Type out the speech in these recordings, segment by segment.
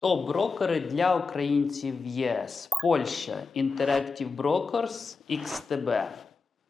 Топ-брокери для українців ЄС. Польща Interactive Brokers XTB.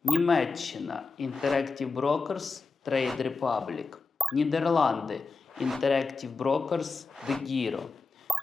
Німеччина Interactive Brokers Trade Republic. Нідерланди Interactive Brokers DeGiro.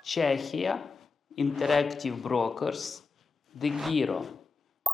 Чехія Interactive Brokers DeGiro.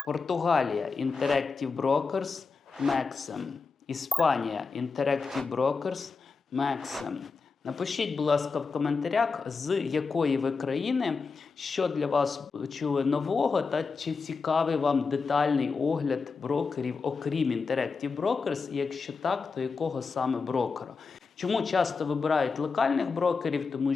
Португалія Interactive Brokers Maxim. Іспанія Interactive Brokers Maxim. Напишіть, будь ласка, в коментарях, з якої ви країни, що для вас чули нового, та чи цікавий вам детальний огляд брокерів, окрім Interactive Brokers, якщо так, то якого саме брокера? Чому часто вибирають локальних брокерів? Тому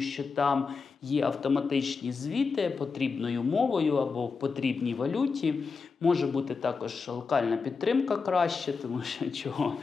що там є автоматичні звіти потрібною мовою або в потрібній валюті. Може бути також локальна підтримка краще, тому що чого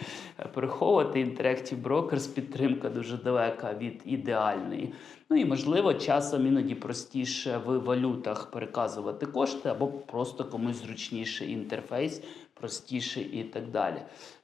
приховувати Interactive Brokers підтримка дуже далека від ідеальної. Ну і можливо, часом іноді простіше в валютах переказувати кошти, або просто комусь зручніше інтерфейс, простіше і так далі.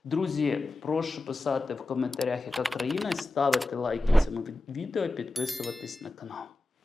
Друзі, прошу писати в коментарях, яка країна, ставити лайки цьому відео, підписуватись на канал.